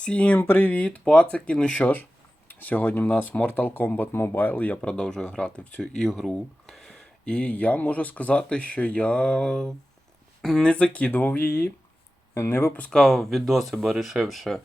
Всім привіт, пацики! Ну що ж, сьогодні в нас Mortal Kombat Mobile. Я продовжую грати в цю ігру. І я можу сказати, що я не закидував її, не випускав відоси, бо вирішив, що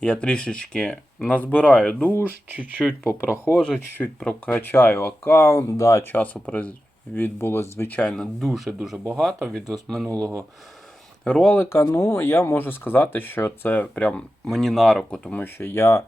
я трішечки назбираю душ, чуть-чуть попроходжу, чуть-чуть прокачаю аккаунт. Да, часу відбулось, звичайно, дуже-дуже багато від минулого ролика. Ну, я можу сказати, що це прям мені на руку, тому що я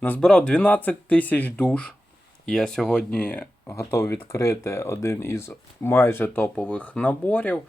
назбирав 12 тисяч душ. Я сьогодні готовий відкрити один із майже топових наборів.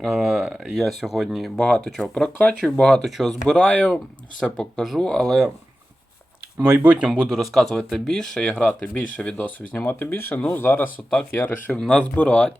Е, я сьогодні багато чого прокачую, багато чого збираю, все покажу, але в майбутньому буду розказувати більше і грати більше відосів, знімати більше. Ну, зараз отак я вирішив назбирати,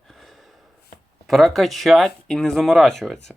прокачати і не заморачуватися.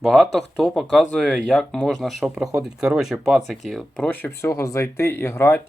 Багато хто показує, як можна що проходить. Коротше, пацики, проще всього зайти і грати,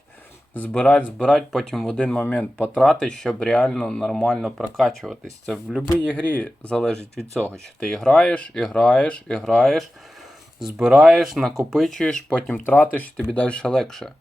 збирати, збирати, потім в один момент потратити, щоб реально нормально прокачуватись. Це в будь-якій грі залежить від цього, що ти граєш, і граєш, і граєш, збираєш, накопичуєш, потім тратиш, і тобі далі легше.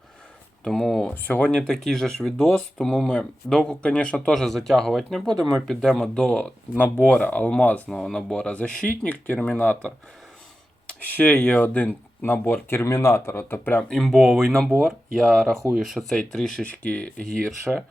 Тому сьогодні такий же ж відос, тому ми довго, звісно, теж затягувати не будемо. Ми підемо до набору, алмазного набору Защитник Термінатор. Ще є один набор Термінатора, це прям імбовий набор. Я рахую, що цей трішечки гірше,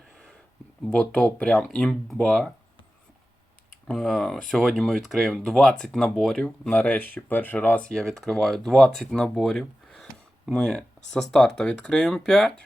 бо то прям імба. Е, Сьогодні ми відкриємо 20 наборів. Нарешті, перший раз я відкриваю 20 наборів. Ми со старта відкриємо 5.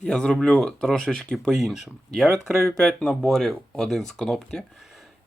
Я зроблю трошечки по-іншому. Я відкрию 5 наборів, один з кнопки.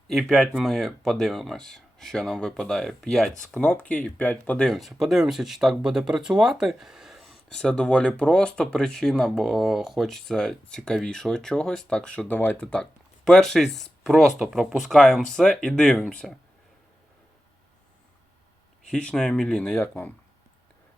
І 5 ми подивимось, що нам випадає. 5 з кнопки і 5 подивимося. Подивимося, чи так буде працювати. Все доволі просто. Причина, бо хочеться цікавішого чогось. Так що давайте так. Перший просто пропускаємо все і дивимося. Хічна Еміліна, як вам?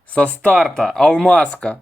Со старта, алмазка.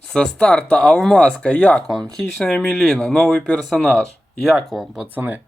Со старта алмазка, як вам? Хічна Еміліна, новий персонаж. Як вам, пацани?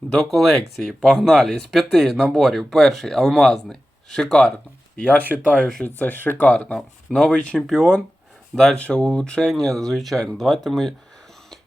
До колекції. Погнали. З п'яти наборів. Перший алмазний. Шикарно. Я вважаю, що це шикарно. Новий чемпіон. Далі улучшення, звичайно. Давайте ми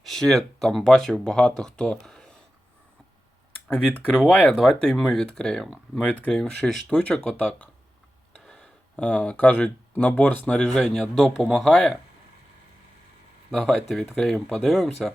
ще там бачив багато хто відкриває. Давайте і ми відкриємо. Ми відкриємо 6 штучок, отак. Е, Кажуть, набор снаряження допомагає. Давайте відкриємо, подивимося.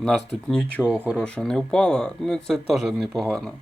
У нас тут нічого хорошого не впало, ну це теж непогано.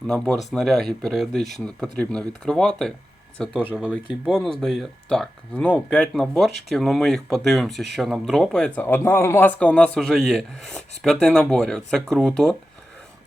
Набор снаряги періодично потрібно відкривати. Це теж великий бонус дає. Так, знову 5 наборчиків, ну ми їх подивимося, що нам дропається. Одна алмазка у нас вже є. З 5 наборів. Це круто.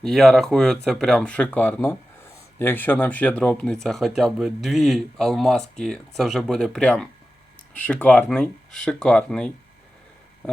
Я рахую, це прям шикарно. Якщо нам ще дропнеться хоча б дві алмазки, це вже буде прям шикарний, шикарний е-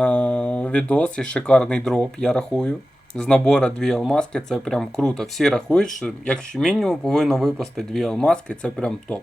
відос і шикарний дроп, я рахую. З набора дві алмазки це прям круто. Всі рахують, що якщо мінімум повинно випасти дві алмазки, це прям топ.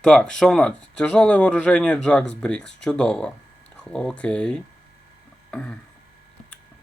Так, що в нас? Тяжеле вооруження Джакс Брікс. Чудово. Окей.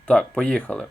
Так, поїхали.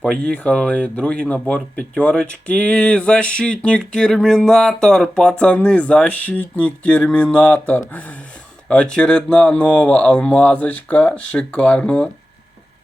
Поїхали. Другий набор п'ятерочки. Защитник Термінатор. Пацани, защитник Термінатор. Очередна нова алмазочка. Шикарно.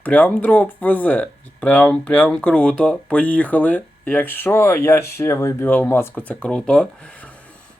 Прям дроп везе. Прям, прям круто. Поїхали. Якщо я ще виб'ю алмазку, це круто.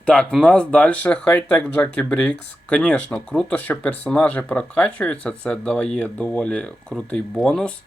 Так, у нас далі хай-тек Джакі Брікс. Звісно, круто, що персонажі прокачуються. Це дає доволі крутий бонус.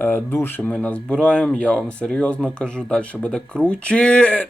Е, Душі ми назбираємо, я вам серйозно кажу, далі буде круче.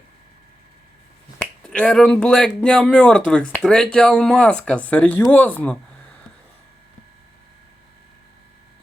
Ерон Блек Дня мертвих. Третя алмазка. Серйозно?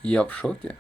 Я в шокі.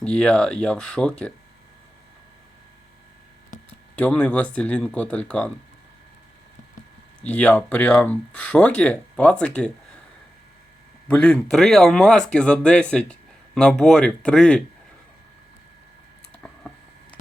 Я, я в шокі. Темний властелин Коталькан. Я прям в шокі, пацики. Блін, три алмазки за 10 наборів. Три.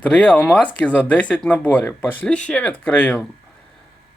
Три алмазки за 10 наборів. Пошли ще відкриємо.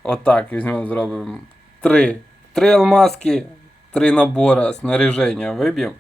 Отак візьмемо, зробимо. Три. Три алмазки, три набора снаряження виб'ємо.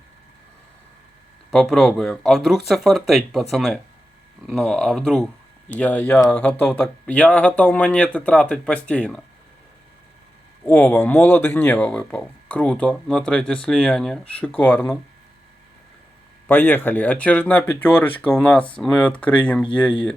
Попробуємо. А вдруг це фартить, пацани? Ну, а вдруг? Я, я готов так. Я готов монети тратить постійно. Ова, молот гнева випав. Круто. На третє слияние. Шикарно. Поехали. Очередна пятерочка у нас. Ми відкриємо її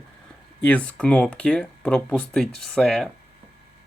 із кнопки. Пропустить все.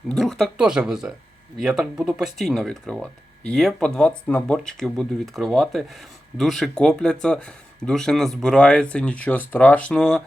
Вдруг так теж везе. Я так буду постійно відкривати. Є по 20 наборчиків буду відкривати. Душі копляться, душі не збираються, нічого страшного.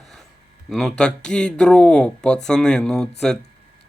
Ну такий дроп, пацани. Ну це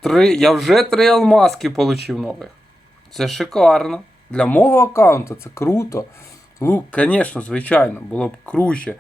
три. Я вже три алмазки получив нових. Це шикарно. Для мого аккаунту це круто. Лук, звісно, звичайно, було б круче.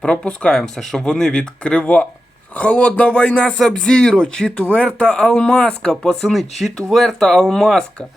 Пропускаємо все, щоб вони відкривали. Холодна війна Сабзіро, четверта алмазка, пацани, четверта алмазка.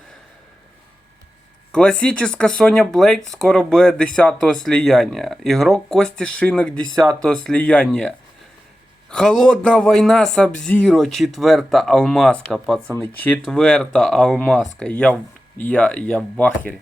Классическая Соня Блейд скоро буде 10 го слияння. Игрок Кости Шинок 10 го слияння. Холодна війна Сабзіро, четверта алмазка, пацани. Четверта алмазка. Я, я, я в ахері.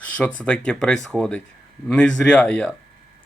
Що це таке происходить? Не зря я.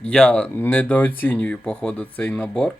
Я недооцінюю, походу, цей набор.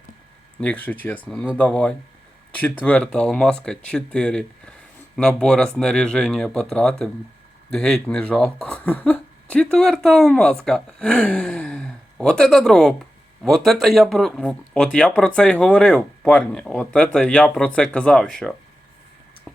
Якщо чесно. Ну давай. Четверта алмазка, 4 набора снаряжения потратим. Геть не жалко. Четверта алмазка. Вот это дроп. Вот это я про. От я про це і говорив, парні. От це я про це казав, що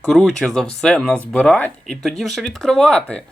круче за все назбирати і тоді вже відкривати.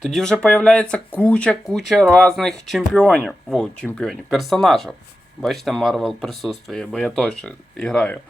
Тоді вже появляється куча-куча різних чемпіонів. О, чемпіонів, персонажів. Бачите, Марвел присутствує, бо я теж граю.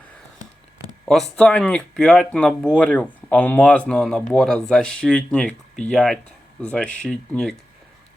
Останніх 5 наборів алмазного набора защитник. 5 защитник.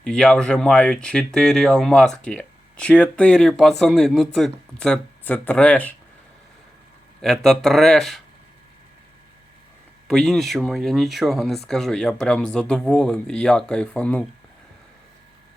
Я вже маю 4 алмазки. 4 пацани. Ну це, це, це треш. Это треш. По-іншому я нічого не скажу. Я прям задоволений, я кайфанув.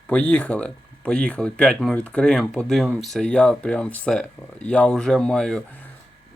Поїхали. Поїхали. 5 ми відкриємо, подивимося. Я прям все. Я вже маю.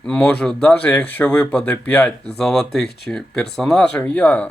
Можу, навіть якщо випаде 5 золотих чи персонажів, я,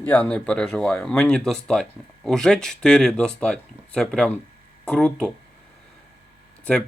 я не переживаю. Мені достатньо. Уже 4 достатньо. Це прям круто. Це.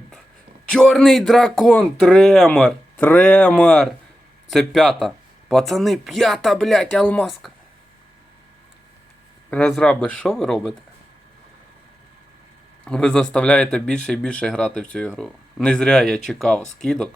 Чорний дракон! Тремор! Тремор! Це п'ята. Пацани, п'ята, блядь, алмазка. Розраби, що ви робите? Ви заставляєте більше і більше грати в цю ігру. Не зря я чекав скидок.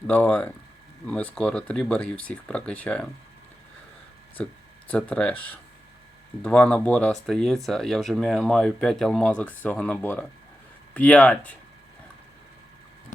Давай. Ми скоро триборгів всіх прокачаємо. Це, це треш. Два набори остається. Я вже маю 5 алмазок з цього набора. 5!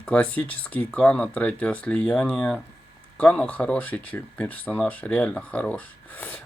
Классический Кано третього слияння. Кано хороший чи персонаж, реально хороший.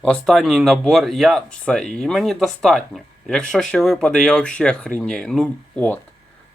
Останній набор, я все, і мені достатньо. Якщо ще випаде, я взагалі хрінею. Ну от.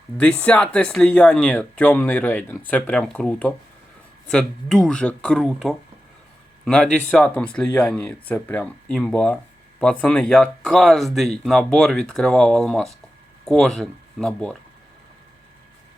Десяте слияння темний рейдинг. Це прям круто. Це дуже круто. На 10 слиянні це прям імба. Пацани, я кожний набор відкривав алмазку. Кожен набор.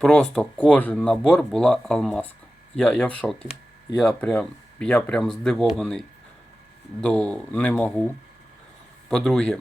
Просто кожен набор була алмазка. Я, я в шокі. Я прям, я прям здивований до не можу. По-друге,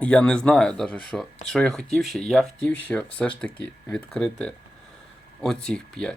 я не знаю даже що. Що я хотів ще? Я хотів ще все ж таки відкрити оцих 5.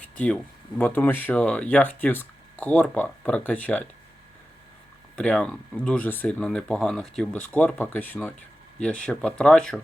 Хотів. Бо тому що я хотів з корпа прокачати. Прям дуже сильно непогано хотів би з корпа качнути. Я ще потрачу.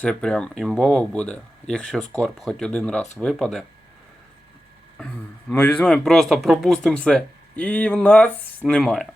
Це прям імбово буде. Якщо скорб хоч один раз випаде. Ми візьмемо, просто пропустимо все. І в нас немає.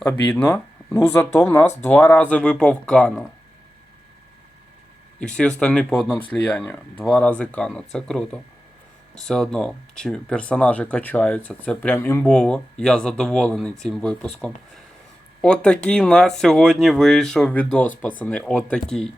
Обідно. Ну, зато в нас два рази випав Кано. І всі остальні по одному слиянню. Два рази Кано. Це круто. Все одно, чи персонажі качаються. Це прям імбово. Я задоволений цим випуском. От такий в нас сьогодні вийшов відос, пацани. От такий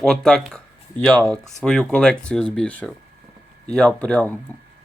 От так я свою колекцію збільшив. Я прям.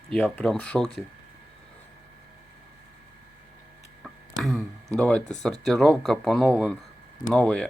Я прям в шокі. Давайте сортировка по новым. Новые.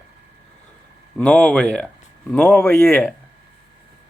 Новые. Новые.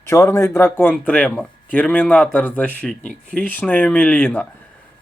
Черный дракон Тремор. Терминатор Защитник. Хищная Мелина.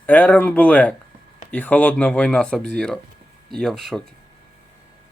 Эрен Блэк. И Холодная война Сабзира. Я в шокі.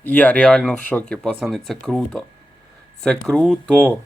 Я реально в шокі, пацани, це круто. Це круто.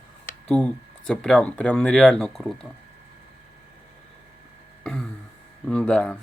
Ту, це прям, прям нереально круто. да.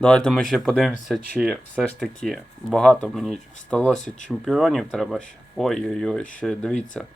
Давайте ми ще подивимося, чи все ж таки багато мені сталося чемпіонів треба ще. Ой-ой-ой, ще дивіться.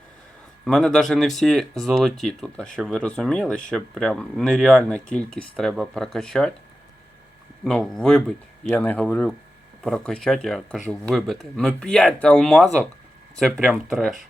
У мене навіть не всі золоті тут, а щоб ви розуміли, ще прям нереальна кількість треба прокачати. Ну, вибить. Я не говорю прокачати, я кажу вибити. Ну 5 алмазок це прям треш.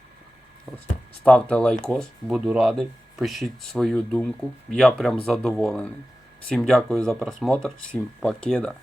Ставте лайкос, буду радий. Пишіть свою думку. Я прям задоволений. Всім дякую за просмотр, всім покеда.